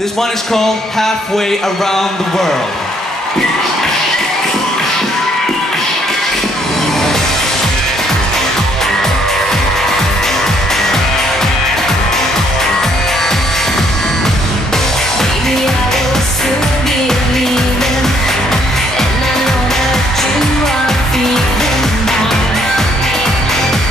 This one is called Halfway Around the World.